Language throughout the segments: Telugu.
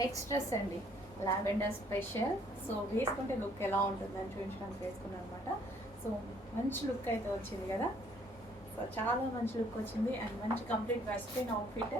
నెక్స్ట్ డ్రెస్ అండి. లావెండర్ స్పెషల్ సో వేసుకుంటే లుక్ ఎలా ఉంటుందని చూపించడానికి వేసుకున్నాను అనమాట సో మంచి లుక్ అయితే వచ్చింది కదా. సో చాలా మంచి లుక్ వచ్చింది. అండ్ మంచి కంప్లీట్ వెస్ట్రన్ అవుట్ఫిట్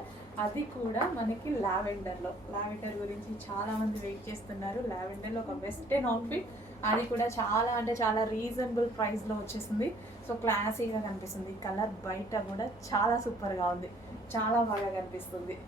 అది కూడా మనకి లావెండర్లో లావెండర్ గురించి చాలామంది వెయిట్ చేస్తున్నారు. లావెండర్లో ఒక వెస్ట్రన్ అవుట్ఫిట్ అది కూడా చాలా అంటే చాలా రీజనబుల్ ప్రైస్లో వచ్చేసింది. సో క్లాసీగా కనిపిస్తుంది. కలర్ బయట కూడా చాలా సూపర్గా ఉంది. చాలా బాగా కనిపిస్తుంది.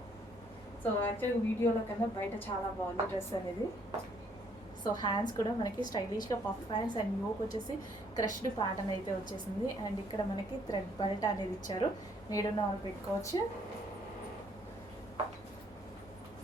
సో యాక్చువల్ వీడియోలో కన్నా బయట చాలా బాగుంది డ్రెస్ అనేది. సో హ్యాండ్స్ కూడా మనకి స్టైలిష్గా పఫ్ హ్యాండ్స్ అండ్ యోక్ వచ్చేసి క్రష్డ్ ప్యాటర్న్ అయితే వచ్చేసింది. అండ్ ఇక్కడ మనకి థ్రెడ్ బెల్ట్ అనేది ఇచ్చారు. మీడున్న వాళ్ళు పెట్టుకోవచ్చు.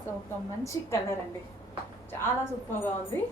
సో ఒక మంచి కలర్ అండి. చాలా సూపర్గా ఉంది.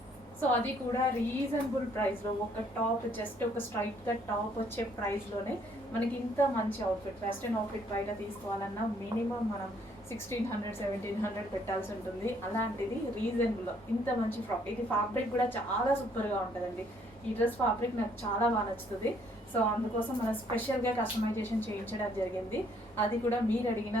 సో అది కూడా రీజనబుల్ ప్రైస్లో ఒక టాప్ జస్ట్ ఒక స్ట్రైట్ టాప్ వచ్చే ప్రైస్లోనే మనకి ఇంత మంచి అవుట్ఫిట్ వెస్ట్రన్ అవుట్ఫిట్ బయట తీసుకోవాలన్నా మినిమం మనం సిక్స్టీన్ హండ్రెడ్ సెవెంటీన్ హండ్రెడ్ పెట్టాల్సి ఉంటుంది. అలాంటిది రీజనబుల్ ఇంత మంచి ఫ్రాక్ ఇది ఫ్యాబ్రిక్ కూడా చాలా సూపర్గా ఉంటుందండి. ఈ డ్రెస్ ఫ్యాబ్రిక్ నాకు చాలా బాగా నచ్చుతుంది. సో అందుకోసం మనం స్పెషల్గా కస్టమైజేషన్ చేయించడం జరిగింది. అది కూడా మీరు అడిగిన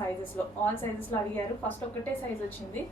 సైజెస్లో ఆల్ సైజెస్లో అడిగారు. ఫస్ట్ ఒకటే సైజ్ వచ్చింది.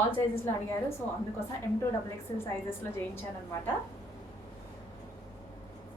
ఆల్ సైజెస్లో అడిగారు. సో అందుకోసం ఎం టూ డబుల్ ఎక్స్ఎల్ సైజెస్లో చేయించాను అనమాట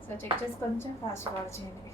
సో చెక్ చేసి కొంచెం ఫాస్ట్గా చేయండి.